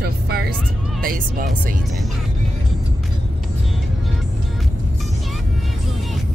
your first baseball season.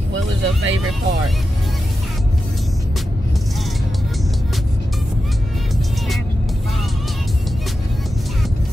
What was your favorite part?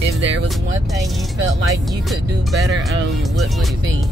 If there was one thing you felt like you could do better on, what would it be?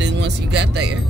Do once you got there?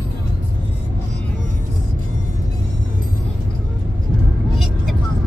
Hit the ball.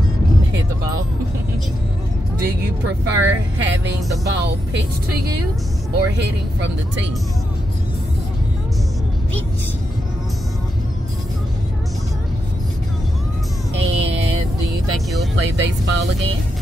Hit the ball. do you prefer having the ball pitched to you or hitting from the tee? Pitch. And do you think you'll play baseball again?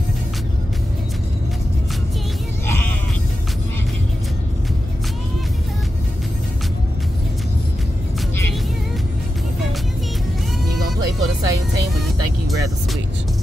Play for the same team or you think you'd rather switch?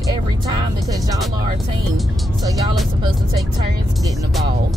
It every time because y'all are a team. So y'all are supposed to take turns getting the ball.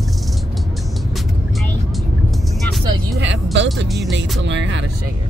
So you have both of you need to learn how to share.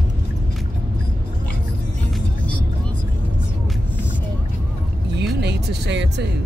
You need to share too.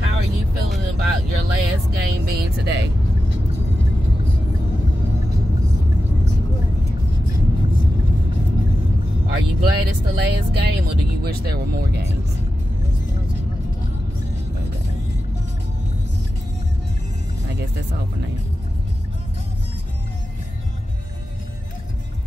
How are you feeling about your last game being today? Are you glad it's the last game you wish there were more games? Okay. I guess that's all for now.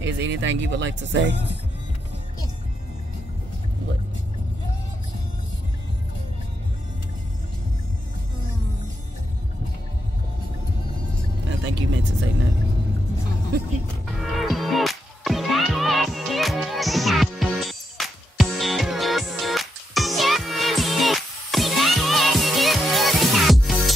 Is anything you would like to say?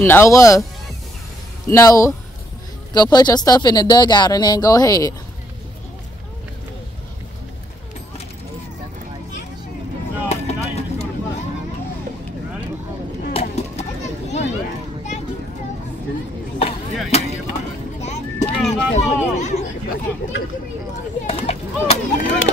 Noah. Noah. Go put your stuff in the dugout and then go ahead.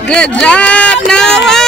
Good job, Noah!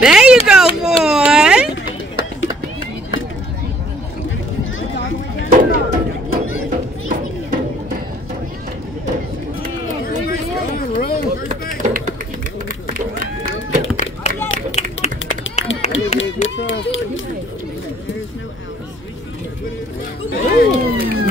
There you go, boy.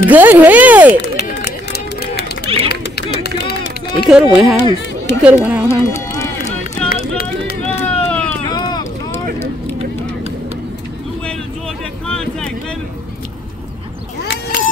Good hit. He could have went home. He could have went out home.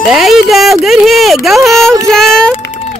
There you go. Good hit. Go home, Joe.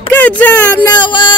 Good job, Noah.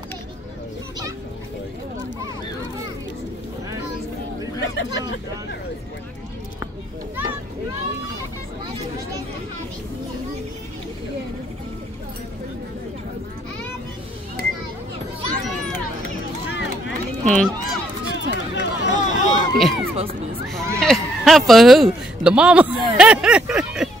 Hmm. For who? The mama?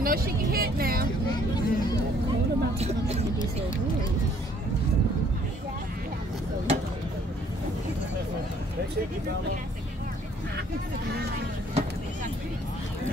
Know she can hit now.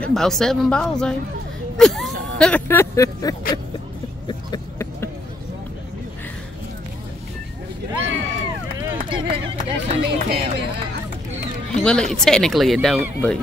About seven balls, ain't it? well, it, technically it don't, but.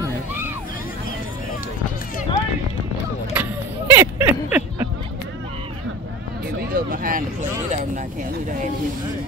If we go behind the play, it don't not count. He don't have to hit.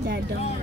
That don't.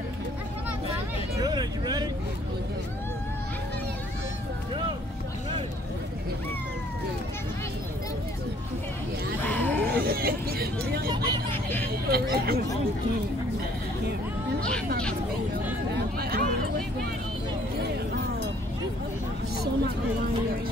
So not Hawaiian right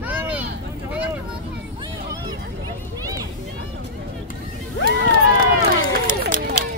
now.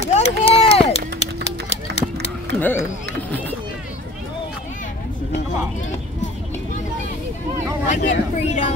Good hit! Uh-oh. I get freedom.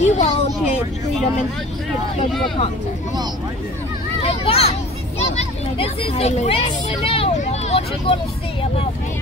You all get freedom and go to a concert. Hey, Bob! This is the grand finale of what you're going to see about me.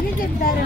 You get better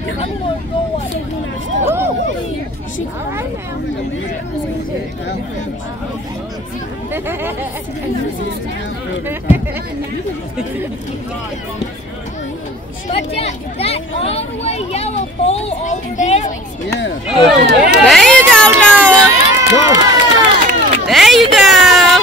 Now. But Jack, that all the way yellow pole over there. Yeah. There you go, Noah. There you go.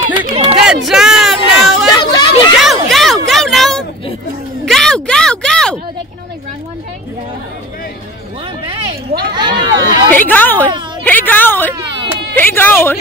Good job, Noah. Go, go, go, Noah. Go, go, go. He going. He going. He going.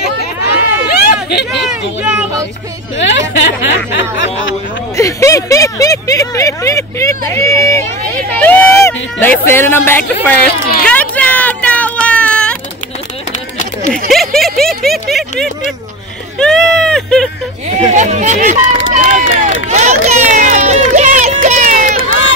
they sending him back to first. Good job, Noah.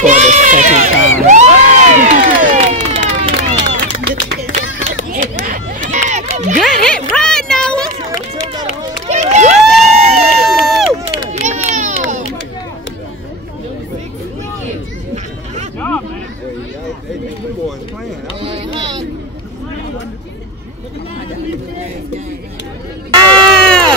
For the second time.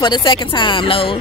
For the second time, Noah.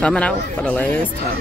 Coming out for the last time.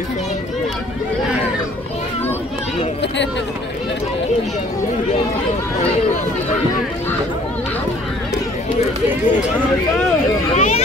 Are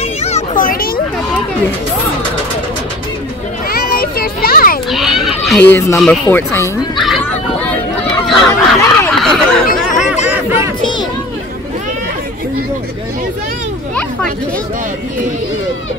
you recording? That is your son. He is number 14. That's 14.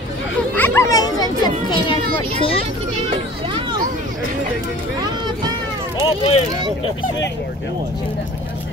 I believe in 15 and 14. All players.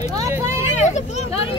All players, go to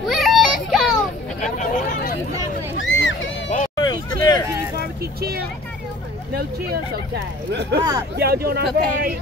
Where is go? All players, come here. Barbecue chill? No chill? Okay. Y'all doing all right?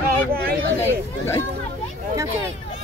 All right.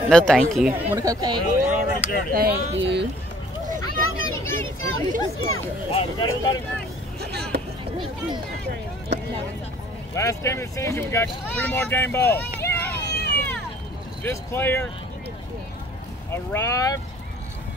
No, thank you. Want a cupcake? We're on a journey. Thank you. All right, we got everybody. Last game of the season, we got three more game balls. This player arrived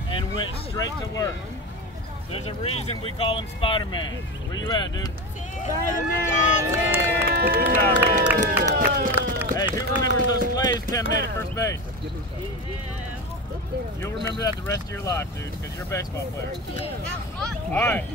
and went straight to work. There's a reason we call him Spider-Man. Where you at, dude? Spider-Man! Good job, man. Hey, who remembers those plays Tim made at first base? You'll remember that the rest of your life, dude, because you're a baseball player. All right.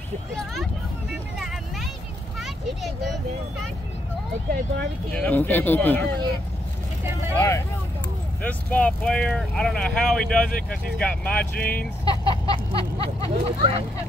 Okay, barbecue. Yeah, that was game one. I remember that. All right. This ball player, I don't know how he does it because he's got my genes.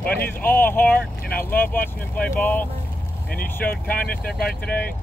but he's all heart, and I love watching him play ball. And he showed kindness to everybody today.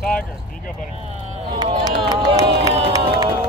Tiger, here you go, buddy. Oh.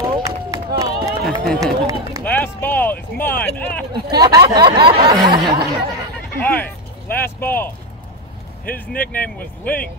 Oh. Oh. Last ball is mine. All right, last ball. His nickname was Lynx,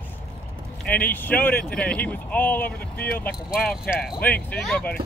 and he showed it today. He was all over the field like a wildcat. Lynx, here you go, buddy.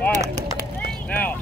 All right, now,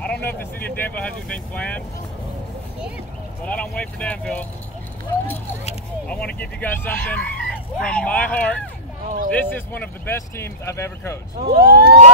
I don't know if the city of Danville has anything planned, but I don't wait for Danville. I want to give you guys something from my heart. This is one of the best teams I've ever coached. Oh.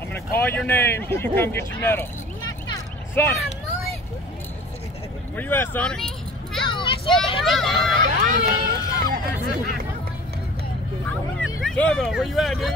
I'm going to call your name and you come get your medal. Sonic, where you at, Sonic? Turbo, where you at, dude?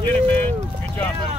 Get it, man. Good job, buddy.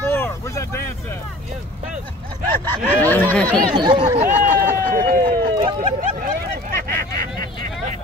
Where's that dance at?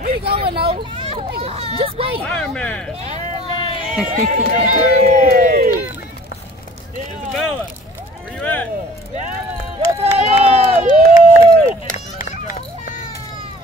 Where you going, though? Just wait. Iron Man. Isabella, where you at?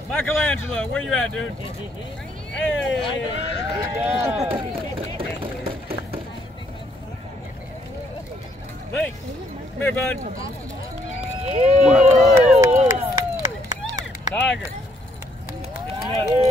Michelangelo, where you at, dude? Hey. Link, come here, bud. Tiger. Get your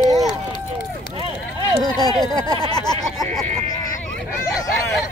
Alright.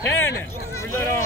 Cannon, where's that on?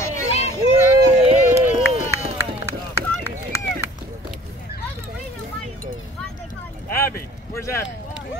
Abby, where's Abby? One of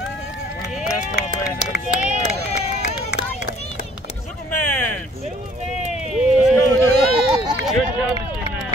the best ball players I've ever seen. Superman! Let's go, dude. Good job this year, man.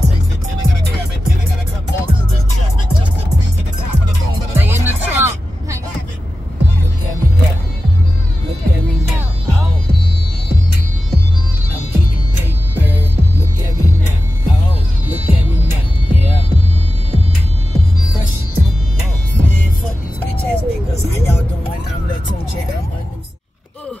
I'm Latunche. I'm a new.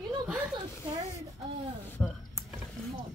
You know, there's a third, uh,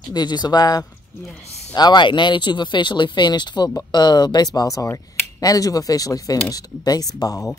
Did you survive? yes. All right, now that you've officially finished football, uh, baseball, sorry. Now that you've officially finished baseball,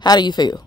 how do you feel?